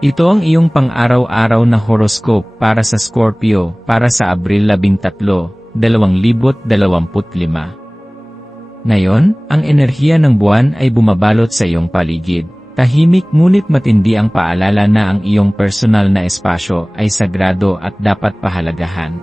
Ito ang iyong pang-araw-araw na horoscope para sa Scorpio para sa Abril 13, 2025. Ngayon, ang enerhiya ng buwan ay bumabalot sa iyong paligid. Tahimik ngunit matindi ang paalala na ang iyong personal na espasyo ay sagrado at dapat pahalagahan.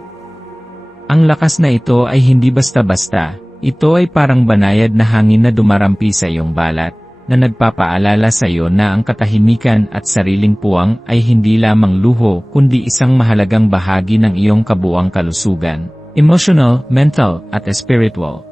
Ang lakas na ito ay hindi basta-basta, ito ay parang banayad na hangin na dumarampi sa iyong balat na nagpapaalala sa iyo na ang katahimikan at sariling puwang ay hindi lamang luho kundi isang mahalagang bahagi ng iyong kabuang kalusugan, emotional, mental, at spiritual.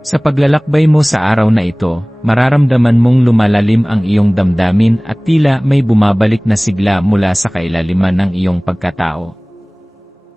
Sa paglalakbay mo sa araw na ito, mararamdaman mong lumalalim ang iyong damdamin at tila may bumabalik na sigla mula sa kailaliman ng iyong pagkatao.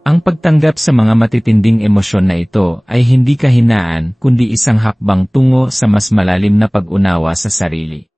Ang pagtanggap sa mga matitinding emosyon na ito ay hindi kahinaan kundi isang hakbang tungo sa mas malalim na pag-unawa sa sarili.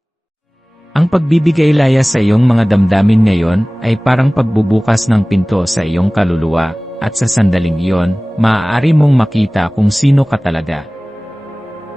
Ang pagbibigay laya sa iyong mga damdamin ngayon ay parang pagbubukas ng pinto sa iyong kaluluwa, at sa sandaling iyon, maaari mong makita kung sino ka talaga.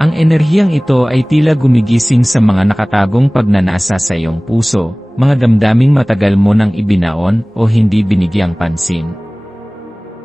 Ang enerhiyang ito ay tila gumigising sa mga nakatagong pagnanasa sa iyong puso, mga damdaming matagal mo nang ibinaon o hindi binigyang pansin.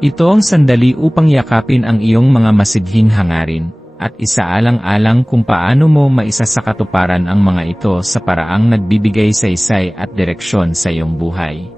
Ito ang sandali upang yakapin ang iyong mga masidhing hangarin, at isaalang-alang kung paano mo maisasakatuparan ang mga ito sa paraang nagbibigay saysay at direksyon sa iyong buhay.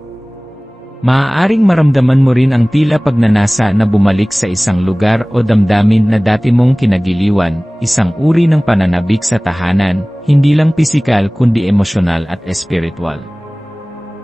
Maaaring maramdaman mo rin ang tila pagnanasa na bumalik sa isang lugar o damdamin na dati mong kinagiliwan, isang uri ng pananabik sa tahanan, hindi lang pisikal kundi emosyonal at espiritual.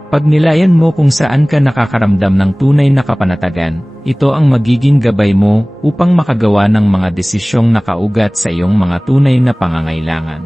Pagnilayan mo kung saan ka nakakaramdam ng tunay na kapanatagan, ito ang magiging gabay mo upang makagawa ng mga desisyong nakaugat sa iyong mga tunay na pangangailangan.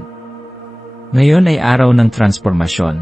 Ngayon ay araw ng transformasyon.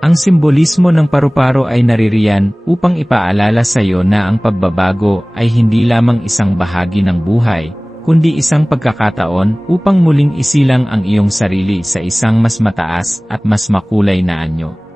Ang simbolismo ng paru-paro ay naririyan upang ipaalala sa iyo na ang pagbabago ay hindi lamang isang bahagi ng buhay, kundi isang pagkakataon upang muling isilang ang iyong sarili sa isang mas mataas at mas makulay na anyo.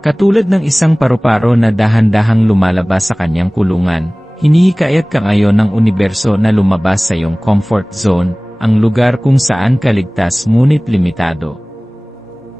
Katulad ng isang paru-paro na dahan-dahang lumalabas sa kanyang kulungan, hinihikayat ka ngayon ng universo na lumabas sa iyong comfort zone, ang lugar kung saan ka ligtas ngunit limitado.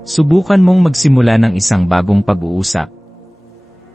Subukan mong magsimula ng isang bagong pag-uusap.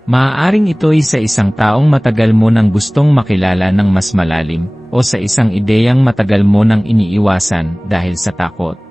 Maaaring ito ay sa isang taong matagal mo nang gustong makilala ng mas malalim, o sa isang ideyang matagal mo nang iniiwasan dahil sa takot.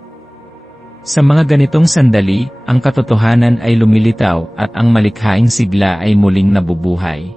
Sa mga ganitong sandali, ang katotohanan ay lumilitaw at ang malikhaing sigla ay muling nabubuhay.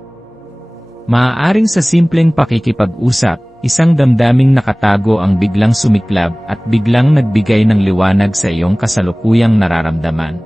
Maaaring sa simpleng pakikipag-usap, isang damdaming nakatago ang biglang sumiklab at biglang nagbigay ng liwanag sa iyong kasalukuyang nararamdaman.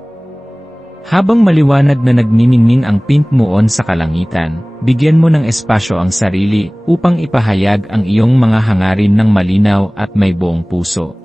Habang maliwanag na nagniningning ang pink muon sa kalangitan, bigyan mo ng espasyo ang sarili upang ipahayag ang iyong mga hangarin ng malinaw at may buong puso.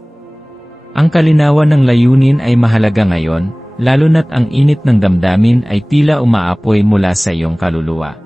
Ang kalinawan ng layunin ay mahalaga ngayon, lalo na't ang init ng damdamin ay tila umaapoy mula sa iyong kaluluwa.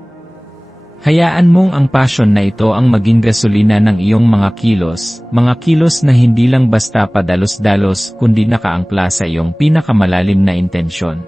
Hayaan mong ang passion na ito ang maging gasolina ng iyong mga kilos, mga kilos na hindi lang basta padalos-dalos kundi nakaangkla sa iyong pinakamalalim na intensyon.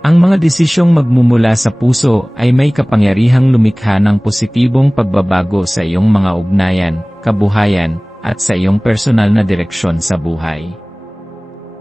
Ang mga desisyong magmumula sa puso ay may kapangyarihang lumikha ng positibong pagbabago sa iyong mga ugnayan, kabuhayan, at sa iyong personal na direksyon sa buhay.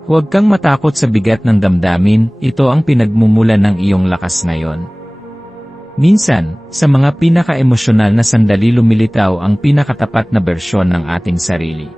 Huwag kang matakot sa bigat ng damdamin, ito ang pinagmumula ng iyong lakas ngayon. Minsan, sa mga pinaka-emosyonal na sandali lumilitaw ang pinakatapat na bersyon ng ating sarili.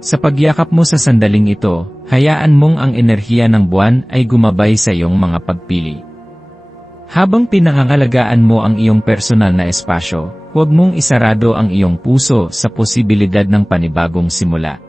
Sa pagyakap mo sa sandaling ito, hayaan mong ang enerhiya ng buwan ay gumabay sa iyong mga pagpili. Habang pinangangalagaan mo ang iyong personal na espasyo, Huwag mong isarado ang iyong puso sa posibilidad ng panibagong simula.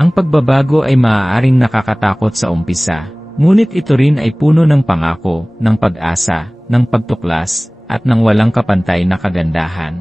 Ang pagbabago ay maaaring nakakatakot sa umpisa, ngunit ito rin ay puno ng pangako, ng pag-asa, ng pagtuklas, at ng walang kapantay na kagandahan.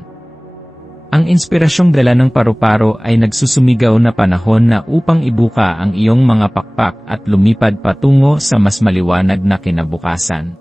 Ang inspirasyong dala ng paru-paro ay nagsusumigaw na panahon na upang ibuka ang iyong mga pakpak at lumipad patungo sa mas maliwanag na kinabukasan.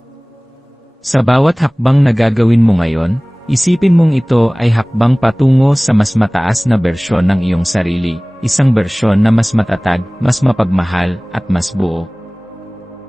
Sa bawat hakbang na gagawin mo ngayon, isipin mong ito ay hakbang patungo sa mas mataas na bersyon ng iyong sarili, isang bersyon na mas matatag, mas mapagmahal, at mas buo.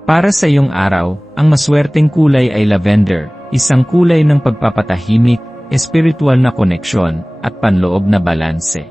Para sa iyong araw, ang maswerteng kulay ay lavender, isang kulay ng pagpapatahimik, espiritual na koneksyon, at panloob na balanse.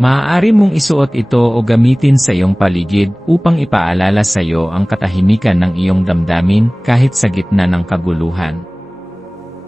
Maaari mong isuot ito o gamitin sa iyong paligid upang ipaalala sa iyo ang katahimikan ng iyong damdamin kahit sa gitna ng kaguluhan.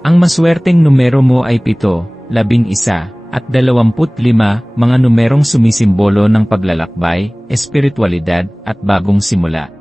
Ang maswerteng numero mo ay 7, 11, at 25, mga numerong sumisimbolo ng paglalakbay, espiritualidad, at bagong simula.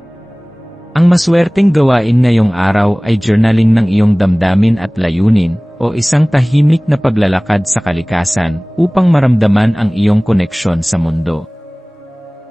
Ang maswerteng gawain ngayong araw ay journaling ng iyong damdamin at layunin, o isang tahimik na paglalakad sa kalikasan upang maramdaman ang iyong koneksyon sa mundo.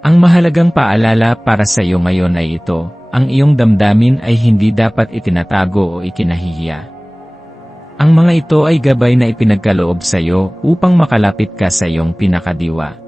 Ang mahalagang paalala para sa iyo ngayon ay ito, ang iyong damdamin ay hindi dapat itinatago o ikinahihiya. Ang mga ito ay gabay na ipinagkaloob sa iyo upang makalapit ka sa iyong pinakadiwa.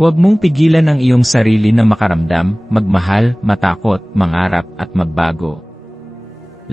Huwag mong pigilan ang iyong sarili na makaramdam, magmahal, matakot, mangarap at magbago.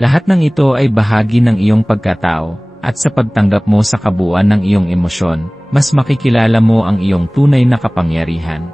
Lahat ng ito ay bahagi ng iyong pagkatao, at sa pagtanggap mo sa kabuuan ng iyong emosyon, mas makikilala mo ang iyong tunay na kapangyarihan.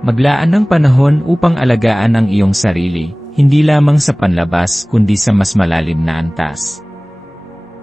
Maglaan ng panahon upang alagaan ang iyong sarili, hindi lamang sa panlabas kundi sa mas malalim na antas.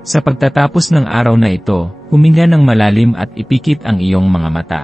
Sa pagtatapos ng araw na ito, huminga ng malalim at ipikit ang iyong mga mata.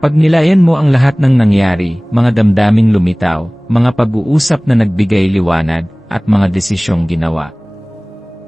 Pagnilayan mo ang lahat ng nangyari, mga damdaming lumitaw, mga pag-uusap na nagbigay liwanag, at mga desisyong ginawa.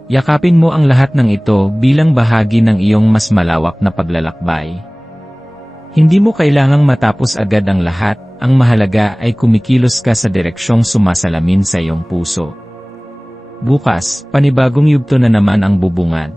Yakapin mo ang lahat ng ito bilang bahagi ng iyong mas malawak na paglalakbay. Hindi mo kailangang matapos agad ang lahat, ang mahalaga ay kumikilos ka sa direksyong sumasalamin sa iyong puso. Bukas, panibagong yugto na naman ang bubungan.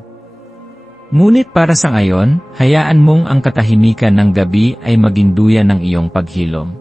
Ngunit para sa ngayon, hayaan mong ang katahimikan ng gabi ay maging duyan ng iyong paghilom.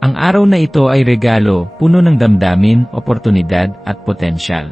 Ang araw na ito ay regalo, puno ng damdamin, oportunidad, at potensyal.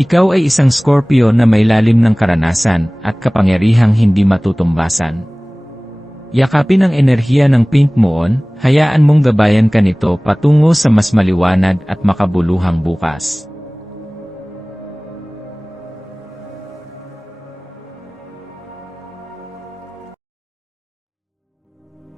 Ikaw ay isang Scorpio na may lalim ng karanasan at kapangyarihang hindi matutumbasan. Yakapin ang enerhiya ng Pink Moon, hayaan mong gabayan ka nito patungo sa mas maliwanag at makabuluhang bukas.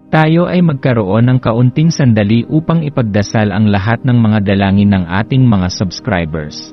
Tayo ay magkaroon ng kaunting sandali upang ipagdasal ang lahat ng mga dalangin ng ating mga subscribers,